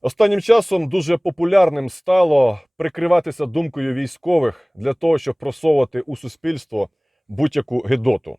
Останнім часом дуже популярним стало прикриватися думкою військових для того, щоб просовувати у суспільство будь-яку гидоту.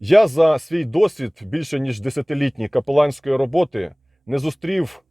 Я за свій досвід більше ніж десятилітній капеланської роботи не зустрів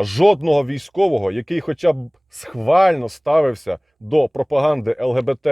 жодного військового, який хоча б схвально ставився до пропаганди ЛГБТ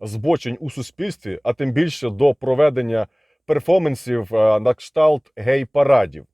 збочень у суспільстві, а тим більше до проведення перформансів на кшталт гей-парадів.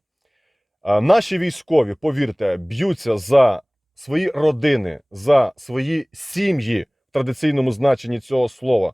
Наші військові, повірте, б'ються за свої родини, за свої сім'ї в традиційному значенні цього слова,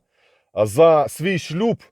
за свій шлюб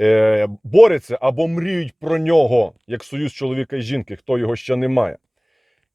е, борються або мріють про нього як союз чоловіка і жінки, хто його ще не має.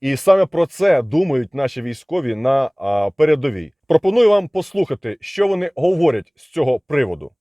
І саме про це думають наші військові на передовій. Пропоную вам послухати, що вони говорять з цього приводу.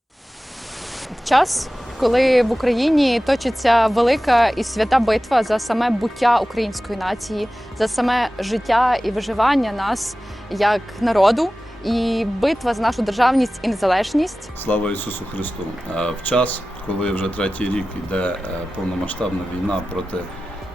час, коли в Україні точиться велика і свята битва за саме буття української нації, за саме життя і виживання нас як народу, і битва за нашу державність і незалежність. Слава Ісусу Христу! Е, В час, коли вже третій рік йде е, повномасштабна війна проти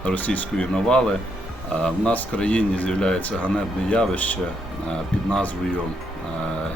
російської навали, е, в нас в країні з'являється ганебне явище під назвою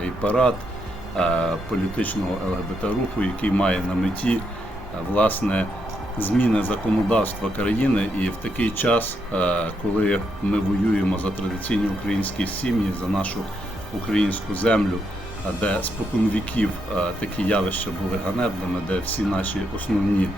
гей-парад політичного ЛГБТ-руху, який має на меті е, власне зміни законодавства країни. І в такий час, е, коли ми воюємо за традиційні українські сім'ї, за нашу українську землю, де спокон віків е, такі явища були ганебними, де всі наші основні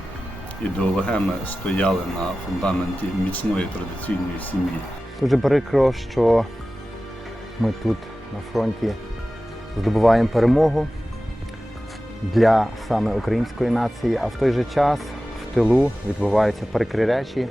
ідеологеми стояли на фундаменті міцної традиційної сім'ї. Дуже прикро, що ми тут на фронті здобуваємо перемогу для саме української нації, а в той же час в тилу відбуваються прикрі речі.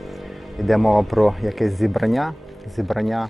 Йде мова про якесь зібрання, зібрання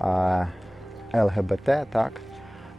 е, ЛГБТ, так,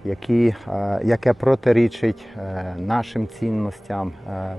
які, е, яке протирічить е, нашим цінностям, е,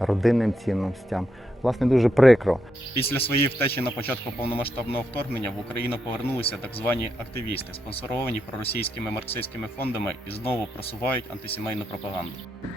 родинним цінностям. Власне, дуже прикро. Після своєї втечі на початку повномасштабного вторгнення в Україну повернулися так звані активісти, спонсоровані проросійськими марксистськими фондами і знову просувають антисімейну пропаганду.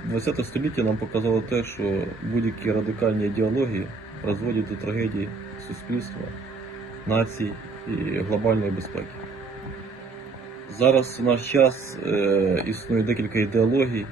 20 століття нам показало те, що будь-які радикальні ідеології призводять до трагедії суспільства, націй і глобальної безпеки. Зараз в наш час е, існує декілька ідеологій,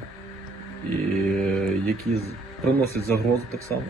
і, е, які приносять загрозу так само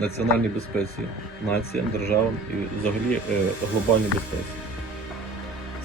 національній безпеці, націям, державам і взагалі е, глобальній безпеці.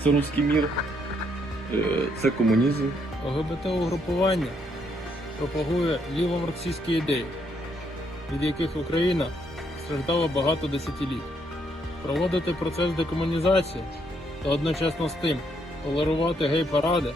Це руський мір, е, це комунізм, ЛГБТ-угрупування пропагує лівомарксистські ідеї, від яких Україна страждала багато десятиліть. Проводити процес декомунізації та одночасно з тим толерувати гей-паради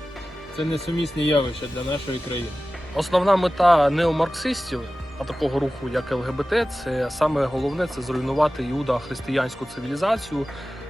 це несумісні явища для нашої країни. Основна мета неомарксистів, а такого руху, як ЛГБТ, це саме головне це зруйнувати іудо-християнську цивілізацію.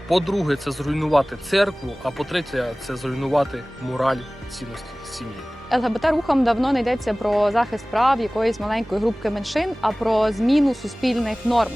По-друге, це зруйнувати церкву. А по-третє, це зруйнувати мораль цінності сім'ї. ЛГБТ-рухом давно не йдеться про захист прав якоїсь маленької групки меншин, а про зміну суспільних норм,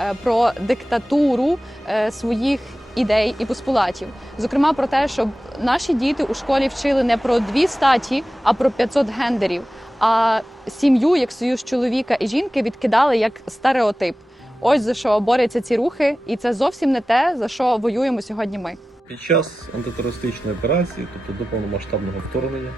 е, про диктатуру е, своїх ідей і постулатів. Зокрема, про те, щоб наші діти у школі вчили не про дві статі, а про 500 гендерів. А сім'ю як союз чоловіка і жінки відкидали як стереотип. Ось за що борються ці рухи, і це зовсім не те, за що воюємо сьогодні ми. Під час антитерористичної операції, тобто до повномасштабного вторгнення,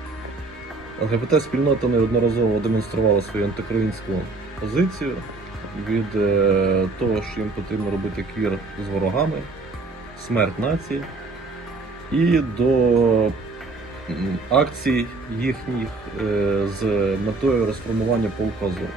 ЛГБТ-спільнота неодноразово демонструвала свою антиукраїнську позицію від е, того, що їм потрібно робити квір з ворогами, смерть нації, і до акцій їхніх е, з метою розформування полку Азов.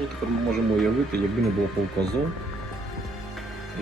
Ну, тепер ми можемо уявити, якби не було полку Азов,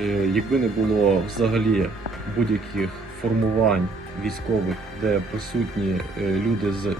Е, Якби не було взагалі будь-яких формувань військових, де присутні е, люди з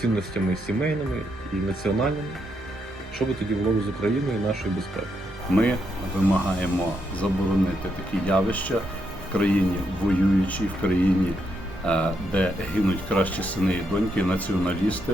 цінностями сімейними і національними, що би тоді було з Україною і нашою безпекою? Ми вимагаємо заборонити такі явища в країні воюючій, в країні, де гинуть кращі сини і доньки, націоналісти,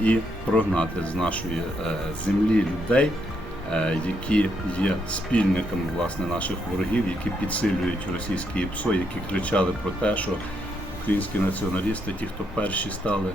і прогнати з нашої е, землі людей, е, які є спільниками власне наших ворогів, які підсилюють російські ПСО, які кричали про те, що українські націоналісти, ті, хто перші стали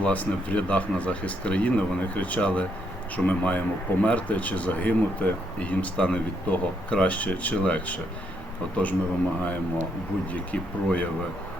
власне в рядах на захист країни, вони кричали, що ми маємо померти чи загинути, і їм стане від того краще чи легше. Отож, ми вимагаємо будь-які прояви е,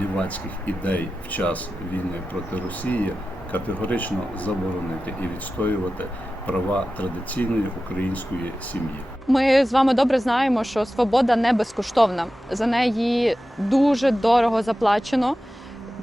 лівацьких ідей в час війни проти Росії категорично заборонити і відстоювати права традиційної української сім'ї. Ми з вами добре знаємо, що свобода не безкоштовна. За неї дуже дорого заплачено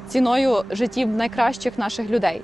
ціною життів найкращих наших людей.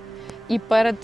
І перед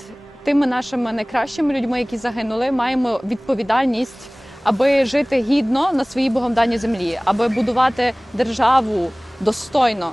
тими нашими найкращими людьми, які загинули, маємо відповідальність, аби жити гідно на своїй богом даній землі, аби будувати державу достойно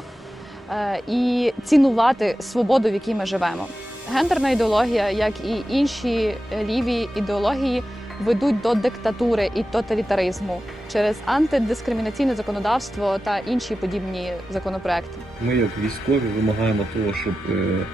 е, і цінувати свободу, в якій ми живемо. Гендерна ідеологія, як і інші ліві ідеології, ведуть до диктатури і тоталітаризму через антидискримінаційне законодавство та інші подібні законопроекти. Ми, як військові, вимагаємо того, щоб е,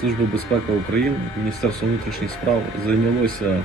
Служба безпеки України, Міністерство внутрішніх справ зайнялося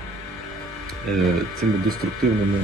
е, цими деструктивними,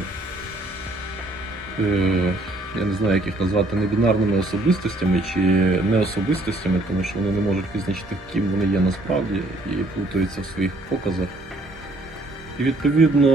я не знаю, як їх назвати, небінарними особистостями чи неособистостями, тому що вони не можуть визначити, ким вони є насправді, і плутаються в своїх показах. І відповідно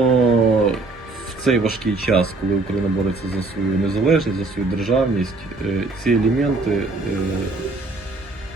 в цей важкий час, коли Україна бореться за свою незалежність, за свою державність, е, ці елементи е,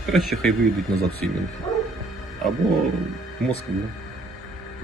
краще хай вийдуть назад в свій Або в Москву,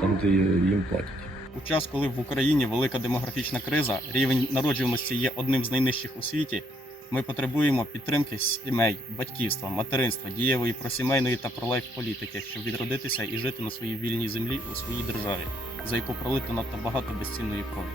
там, де їм платять. У час, коли в Україні велика демографічна криза, рівень народжуваності є одним з найнижчих у світі. Ми потребуємо підтримки сімей, батьківства, материнства, дієвої просімейної та пролайф політики, щоб відродитися і жити на своїй вільній землі у своїй державі, за яку пролито надто багато безцінної крові.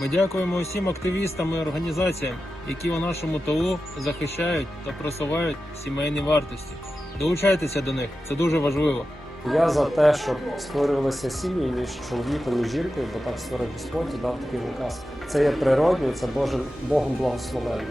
Ми дякуємо усім активістам і організаціям, які у нашому ТО захищають та просувають сімейні вартості. Долучайтеся до них, це дуже важливо. Я за те, щоб створювалися сім'ї між чоловіком і жінкою, бо так створив Господь і дав такий наказ. Це є природньо, це Божим Богом благословенно.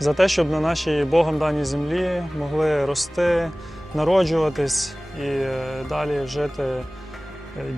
за те, щоб на нашій Богом даній землі могли рости, народжуватись і е, далі жити е,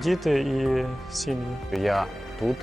діти і сім'ї. Я тут,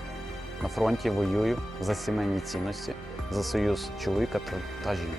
на фронті, воюю за сімейні цінності, за союз чоловіка та, та жінки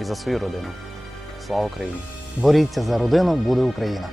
і за свою родину. Слава Україні! Боріться за родину, буде Україна.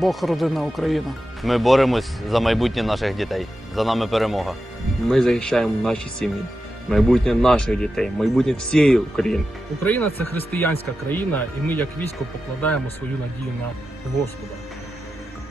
Бог родина Україна. Ми боремось за майбутнє наших дітей. За нами перемога. Ми захищаємо наші сім'ї, майбутнє наших дітей, майбутнє всієї України. Україна це християнська країна, і ми, як військо, покладаємо свою надію на Господа.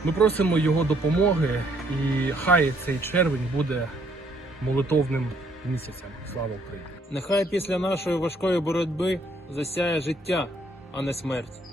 Ми просимо Його допомоги, і хай цей червень буде молитовним місяцем. Слава Україні! Нехай після нашої важкої боротьби засяє життя, а не смерть.